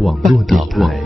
网络电台，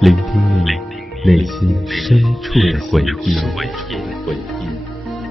聆听你内心深处的回忆。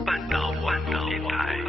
半岛网络电台。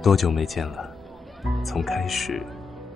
多久没见了？从开始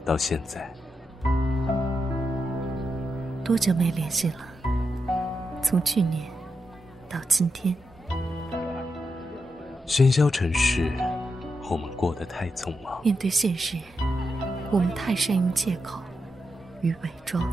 到现在。多久没联系了？从去年到今天。喧嚣城市，我们过得太匆忙。面对现实，我们太善用借口与伪装。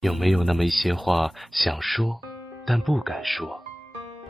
有没有那么一些话想说，但不敢说？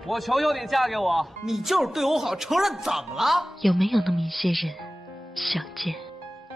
我求求你嫁给我！你就是对我好，承认怎么了？有没有那么一些人，想见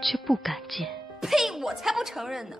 却不敢见？呸！我才不承认呢！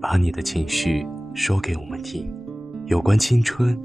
把你的情绪说给我们听，有关青春，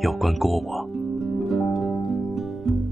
有关过往。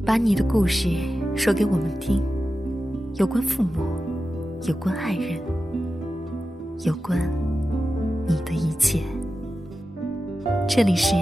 把你的故事说给我们听，有关父母，有关爱人，有关你的一切。这里是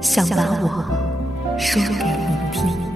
想把我说给你听。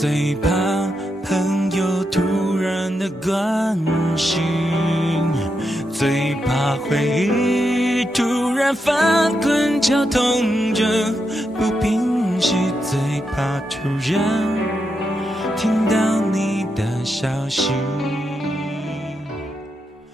最怕朋友突然的关心，最怕回忆突然翻滚绞痛着不平息，最怕突然听到你的消息。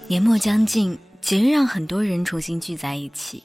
年末将近，节日让很多人重新聚在一起，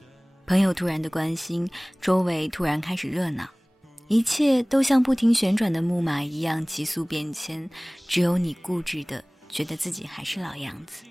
朋友突然的关心，周围突然开始热闹。一切都像不停旋转的木马一样急速变迁，只有你固执的觉得自己还是老样子。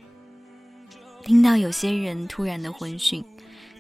听到有些人突然的婚讯，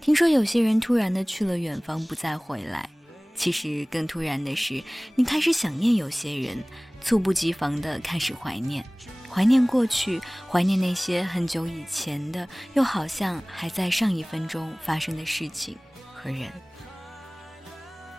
听说有些人突然的去了远方不再回来，其实更突然的是，你开始想念有些人，猝不及防的开始怀念，怀念过去，怀念那些很久以前的，又好像还在上一分钟发生的事情和人，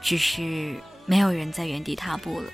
只是。没有人在原地踏步了。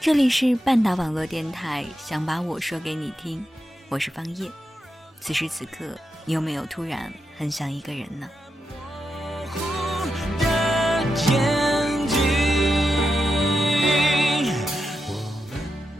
这里是半岛网络电台，想把我说给你听，我是方叶。此时此刻，你有没有突然很想一个人呢？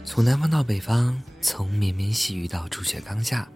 从南方到北方，从绵绵细雨到初雪刚下，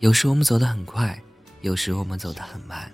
有时我们走得很快，有时我们走得很慢，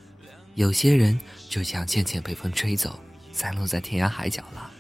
有些人就这样渐渐被风吹走。散落在天涯海角了。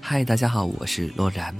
嗨，大家好，我是洛然。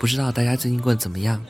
不知道大家最近过得怎么样？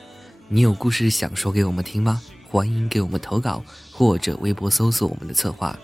你有故事想说给我们听吗？欢迎给我们投稿，或者微博搜索我们的策划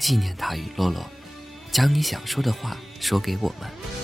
纪念他与洛洛，将你想说的话说给我们。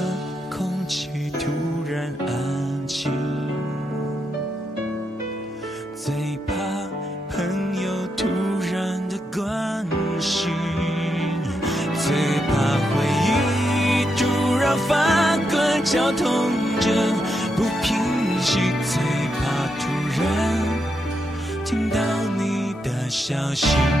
心。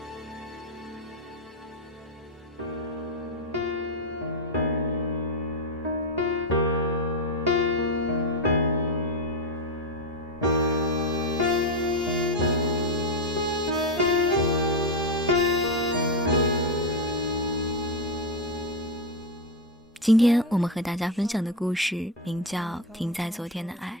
今天我们和大家分享的故事名叫《停在昨天的爱》。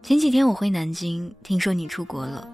前几天我回南京，听说你出国了。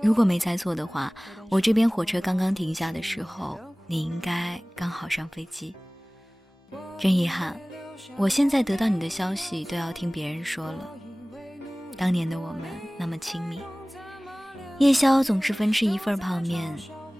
如果没猜错的话，我这边火车刚刚停下的时候，你应该刚好上飞机。真遗憾，我现在得到你的消息都要听别人说了。当年的我们那么亲密，夜宵总是分吃一份泡面，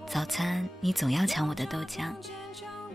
早餐你总要抢我的豆浆。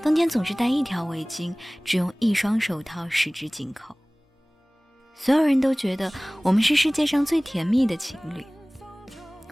冬天总是戴一条围巾，只用一双手套十指紧扣。所有人都觉得我们是世界上最甜蜜的情侣，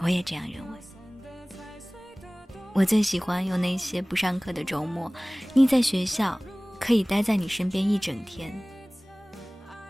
我也这样认为。我最喜欢用那些不上课的周末，腻在学校，可以待在你身边一整天。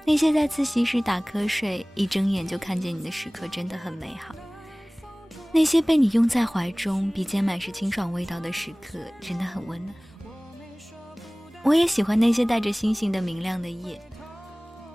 那些在自习室打瞌睡，一睁眼就看见你的时刻，真的很美好。那些被你拥在怀中，鼻尖满是清爽味道的时刻，真的很温暖。我也喜欢那些带着星星的明亮的夜，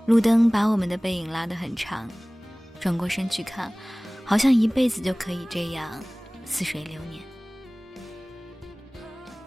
路灯把我们的背影拉得很长，转过身去看，好像一辈子就可以这样似水流年。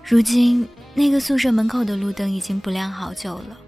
如今，那个宿舍门口的路灯已经不亮好久了，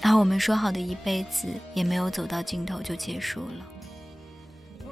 而我们说好的一辈子也没有走到尽头就结束了。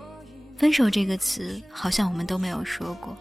分手这个词，好像我们都没有说过，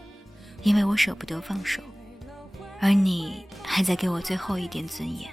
因为我舍不得放手。而你还在给我最后一点尊严。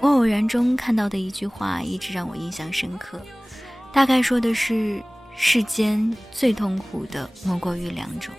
我偶然中看到的一句话，一直让我印象深刻，大概说的是：世间最痛苦的莫过于两种，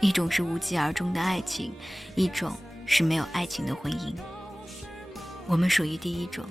一种是无疾而终的爱情，一种是没有爱情的婚姻。我们属于第一种，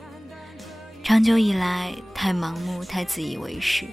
长久以来太盲目，太自以为是。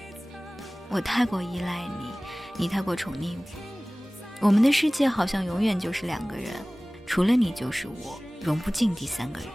我太过依赖你，你太过宠溺我。我们的世界好像永远就是两个人，除了你就是我，融不进第三个人。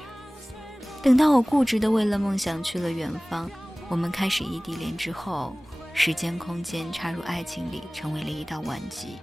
等到我固执的为了梦想去了远方，我们开始异地恋之后，时间空间插入爱情里，成为了一道顽疾，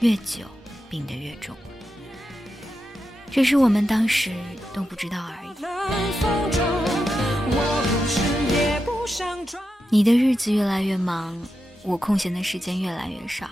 越久病得越重。只是我们当时都不知道而已。你的日子越来越忙，我空闲的时间越来越少。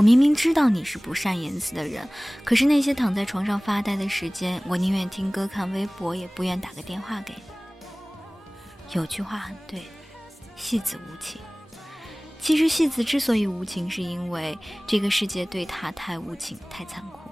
我明明知道你是不善言辞的人，可是那些躺在床上发呆的时间，我宁愿听歌看微博，也不愿打个电话给你。有句话很对，戏子无情。其实戏子之所以无情，是因为这个世界对他太无情、太残酷。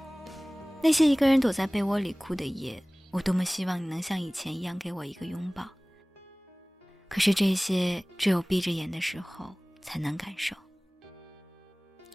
那些一个人躲在被窝里哭的夜，我多么希望你能像以前一样给我一个拥抱。可是这些只有闭着眼的时候才能感受。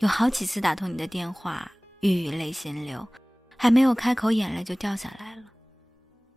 有好几次打通你的电话，欲语泪先流，还没有开口，眼泪就掉下来了。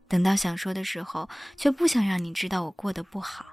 等到想说的时候，却不想让你知道我过得不好。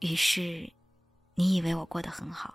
于是，你以为我过得很好，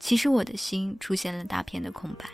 其实我的心出现了大片的空白。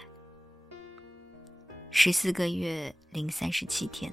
十四个月零三十七天，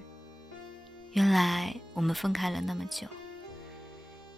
原来我们分开了那么久。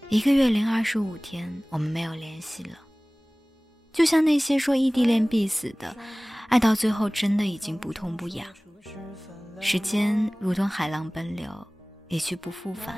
一个月零二十五天，我们没有联系了。就像那些说异地恋必死的，爱到最后真的已经不痛不痒。时间如同海浪奔流，一去不复返，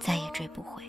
再也追不回。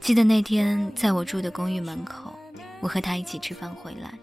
记得那天在我住的公寓门口，我和他一起吃饭回来，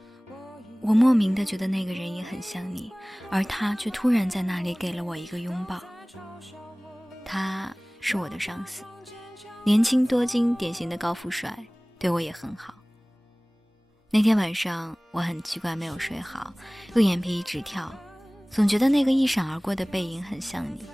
我莫名的觉得那个人也很像你，而他却突然在那里给了我一个拥抱。他是我的上司。年轻多金，典型的高富帅，对我也很好。那天晚上我很奇怪，没有睡好，右眼皮一直跳，总觉得那个一闪而过的背影很像你。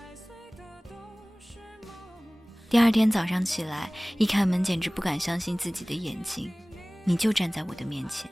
第二天早上起来，一开门简直不敢相信自己的眼睛，你就站在我的面前。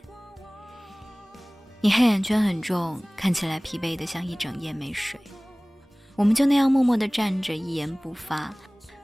你黑眼圈很重，看起来疲惫的像一整夜没睡。我们就那样默默地站着，一言不发。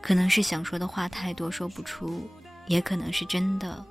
可能是想说的话太多说不出，也可能是真的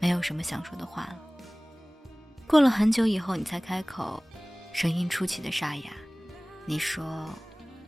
没有什么想说的话了。过了很久以后，你才开口，声音出奇的沙哑。你说：“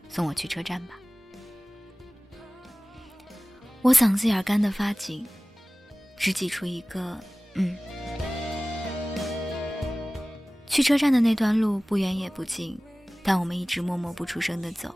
送我去车站吧。”我嗓子眼干得发紧，只挤出一个“嗯”。去车站的那段路不远也不近，但我们一直默默不出声的走。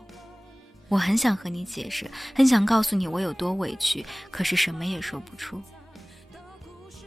我很想和你解释，很想告诉你我有多委屈，可是什么也说不出。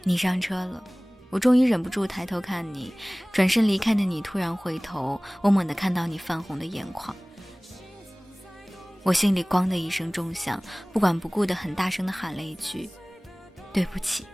你上车了，我终于忍不住抬头看你，转身离开的你突然回头，我猛地看到你泛红的眼眶。我心里咣的一声重响，不管不顾的很大声的喊了一句：“对不起。”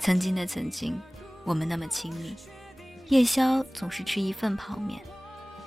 曾经的曾经。我们那么亲密，夜宵总是吃一份泡面，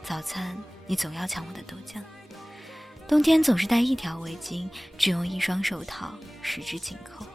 早餐你总要抢我的豆浆，冬天总是带一条围巾，只用一双手套十指紧扣。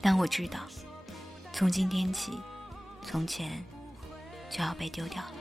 但我知道，从今天起，从前就要被丢掉了。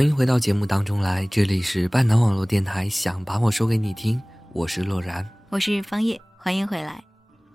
欢迎回到节目当中来，这里是半岛网络电台，想把我说给你听，我是洛然，我是方叶，欢迎回来。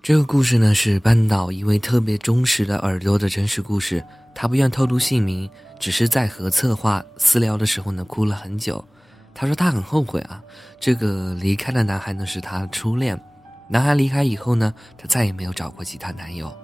这个故事呢是半岛一位特别忠实的耳朵的真实故事，他不愿透露姓名，只是在和策划私聊的时候呢哭了很久。他说他很后悔啊，这个离开的男孩呢是他初恋，男孩离开以后呢，他再也没有找过其他男友，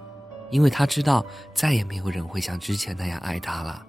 因为他知道再也没有人会像之前那样爱他了。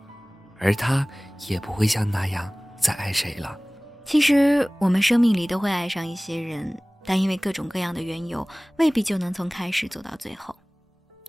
而他也不会像那样再爱谁了。其实我们生命里都会爱上一些人，但因为各种各样的缘由，未必就能从开始走到最后。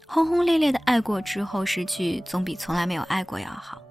轰轰烈烈的爱过之后，失去总比从来没有爱过要好。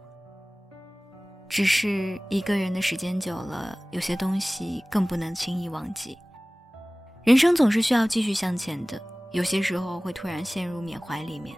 只是一个人的时间久了，有些东西更不能轻易忘记。人生总是需要继续向前的，有些时候会突然陷入缅怀里面。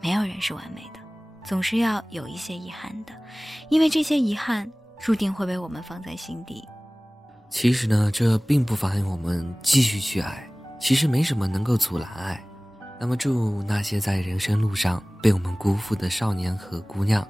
没有人是完美的。总是要有一些遗憾的，因为这些遗憾注定会被我们放在心底。其实呢，这并不妨碍我们继续去爱。其实没什么能够阻拦爱。那么，祝那些在人生路上被我们辜负的少年和姑娘，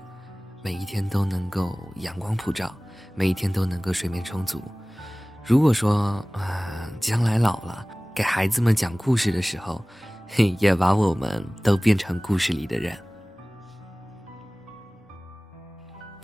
每一天都能够阳光普照，每一天都能够睡眠充足。如果说啊，将来老了，给孩子们讲故事的时候，嘿也把我们都变成故事里的人。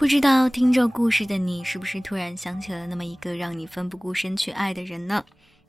不知道听着故事的你，是不是突然想起了那么一个让你奋不顾身去爱的人呢？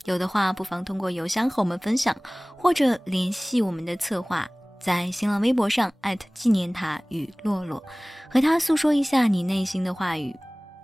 有的话，不妨通过邮箱和我们分享，或者联系我们的策划，在新浪微博上艾特纪念塔与洛洛，和他诉说一下你内心的话语。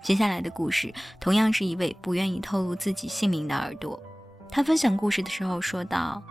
接下来的故事，同样是一位不愿意透露自己姓名的耳朵，他分享故事的时候说道：“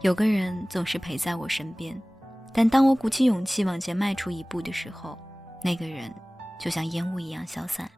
有个人总是陪在我身边，但当我鼓起勇气往前迈出一步的时候，那个人。”就像烟雾一样消散。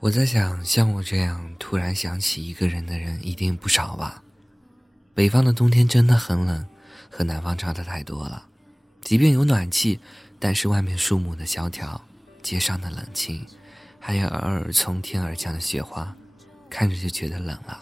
我在想像我这样突然想起一个人的人一定不少吧。北方的冬天真的很冷，和南方差的太多了。即便有暖气，但是外面树木的萧条，街上的冷清，还有偶尔从天而降的雪花，看着就觉得冷了。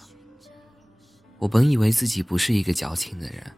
我本以为自己不是一个矫情的人，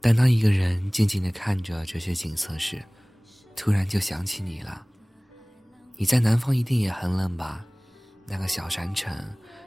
但当一个人静静的看着这些景色时，突然就想起你了。你在南方一定也很冷吧？那个小山城，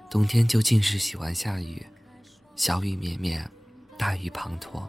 冬天就尽是喜欢下雨。小雨绵绵，大雨滂沱，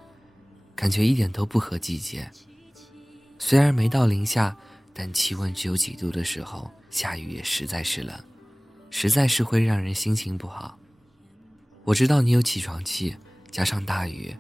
感觉一点都不合季节。虽然没到零下，但气温只有几度的时候，下雨也实在是冷，实在是会让人心情不好。我知道你有起床气，加上大雨，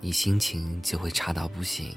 你心情就会差到不行。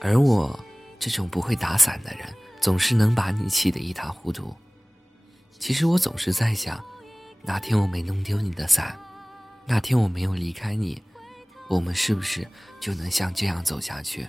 而我这种不会打伞的人，总是能把你气得一塌糊涂。其实我总是在想，哪天我没弄丢你的伞。那天我没有离开你，我们是不是就能像这样走下去？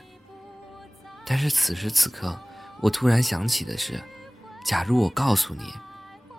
但是此时此刻，我突然想起的是，假如我告诉你，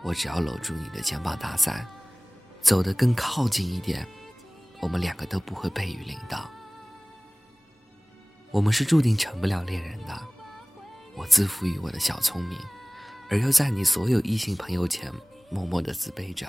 我只要搂住你的肩膀打伞，走得更靠近一点，我们两个都不会被雨淋到。我们是注定成不了恋人的。我自负于我的小聪明，而又在你所有异性朋友前默默的自卑着。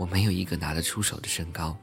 我没有一个拿得出手的身高，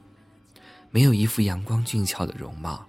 没有一副阳光俊俏的容貌，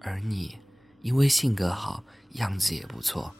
而你，因为性格好，样子也不错，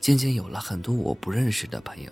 渐渐有了很多我不认识的朋友，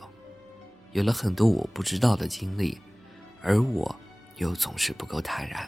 有了很多我不知道的经历，而我，又总是不够坦然。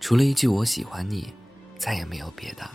除了一句我喜欢你，再也没有别的，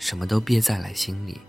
什么都憋在了心里，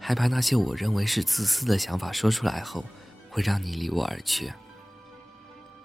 害怕那些我认为是自私的想法说出来后，会让你离我而去。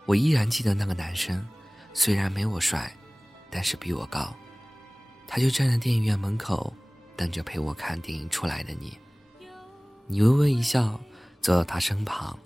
我依然记得那个男生，虽然没我帅，但是比我高。他就站在电影院门口，等着陪我看电影出来的你。你微微一笑，走到他身旁，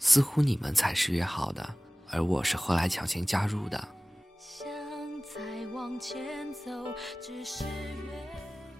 似乎你们才是约好的，而我是后来强行加入的。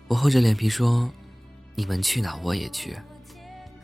我厚着脸皮说：“你们去哪我也去。”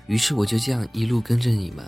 于是我就这样一路跟着你们，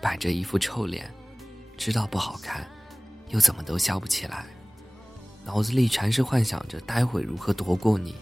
摆着一副臭脸。知道不好看，又怎么都笑不起来，脑子里全是幻想着待会如何夺过你，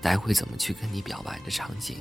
待会怎么去跟你表白的场景。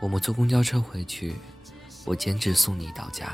我们坐公交车回去，我坚持送你到家，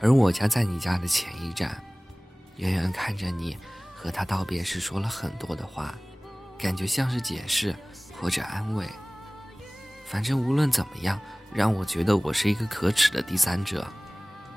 而我家在你家的前一站，远远看着你和他道别时说了很多的话，感觉像是解释或者安慰。反正无论怎么样。让我觉得我是一个可耻的第三者，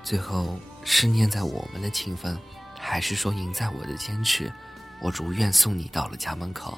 最后是念在我们的情分，还是说赢在我的坚持？我如愿送你到了家门口，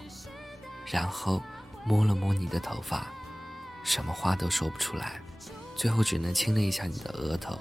然后摸了摸你的头发，什么话都说不出来，最后只能亲了一下你的额头，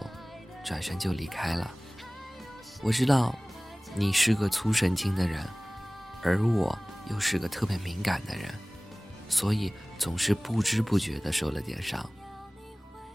转身就离开了。我知道，你是个粗神经的人，而我又是个特别敏感的人，所以总是不知不觉的受了点伤。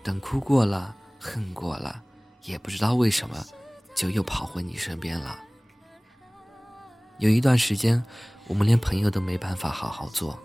等哭过了，恨过了，也不知道为什么，就又跑回你身边了。有一段时间，我们连朋友都没办法好好做，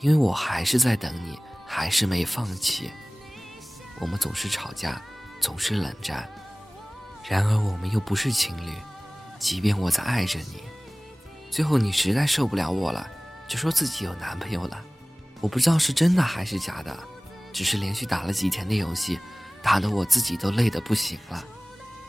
因为我还是在等你，还是没放弃。我们总是吵架，总是冷战，然而我们又不是情侣。即便我在爱着你，最后你实在受不了我了，就说自己有男朋友了。我不知道是真的还是假的。只是连续打了几天的游戏，打得我自己都累得不行了，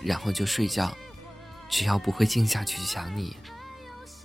然后就睡觉。只要不会静下去想你，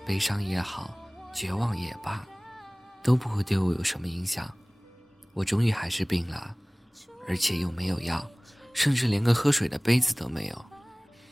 悲伤也好，绝望也罢，都不会对我有什么影响。我终于还是病了，而且又没有药，甚至连个喝水的杯子都没有。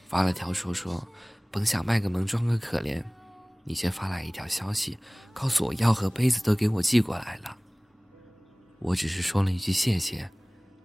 发了条说说，本想卖个萌装个可怜，你却发来一条消息，告诉我药和杯子都给我寄过来了。我只是说了一句谢谢，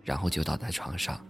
然后就倒在床上，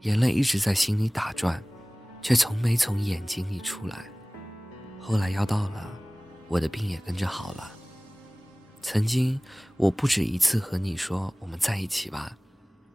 眼泪一直在心里打转，却从没从眼睛里出来。后来药到了，我的病也跟着好了。曾经我不止一次和你说我们在一起吧，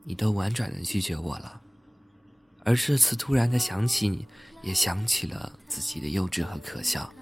你都婉转的拒绝我了。而这次突然的想起你，也想起了自己的幼稚和可笑。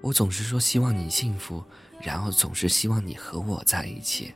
我总是说希望你幸福。然后总是希望你和我在一起。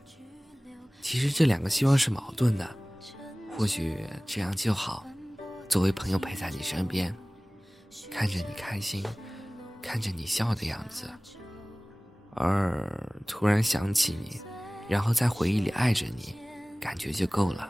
其实这两个希望是矛盾的，或许这样就好，作为朋友陪在你身边，看着你开心，看着你笑的样子，而突然想起你，然后在回忆里爱着你，感觉就够了。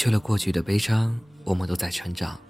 去了过去的悲伤，我们都在成长，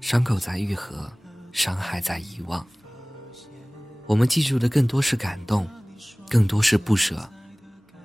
伤口在愈合，伤害在遗忘。我们记住的更多是感动，更多是不舍。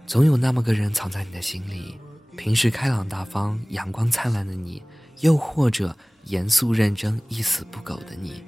总有那么个人藏在你的心里，平时开朗大方、阳光灿烂的你，又或者严肃认真、一丝不苟的你，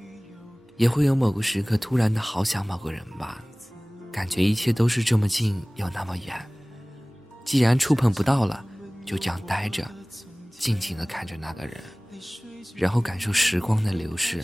也会有某个时刻突然的好想某个人吧，感觉一切都是这么近又那么远。既然触碰不到了，就这样待着。静静地看着那个人，然后感受时光的流逝。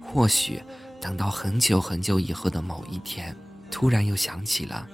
或许等到很久很久以后的某一天，突然又想起了，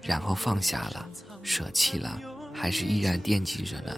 然后放下了，舍弃了，还是依然惦记着呢。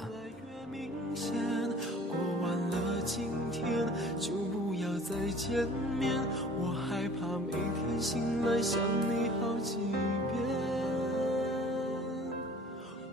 再见面我害怕每天醒来想你好几遍。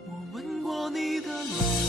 我吻过你的脸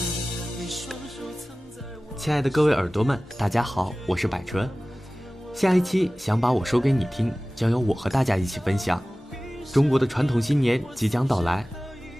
亲爱的各位耳朵们，大家好，我是百春。下一期想把我说给你听，将由我和大家一起分享。中国的传统新年即将到来，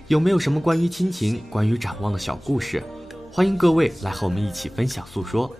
有没有什么关于亲情、关于展望的小故事？欢迎各位来和我们一起分享诉说。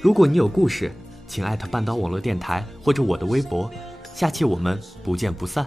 如果你有故事，请艾特半岛网络电台或者我的微博。下期我们不见不散。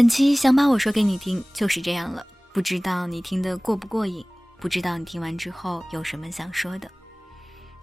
本期想把我说给你听就是这样了，不知道你听得过不过瘾，不知道你听完之后有什么想说的，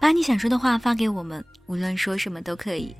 把你想说的话发给我们，无论说什么都可以。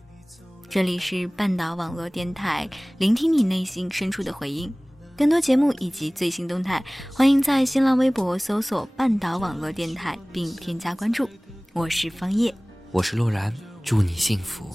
这里是半岛网络电台，聆听你内心深处的回应。更多节目以及最新动态，欢迎在新浪微博搜索“半岛网络电台”并添加关注。我是方叶，我是洛然，祝你幸福。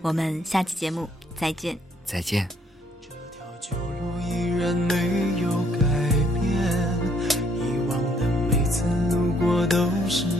我们下期节目再见。再见。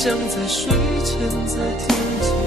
像在睡前在天际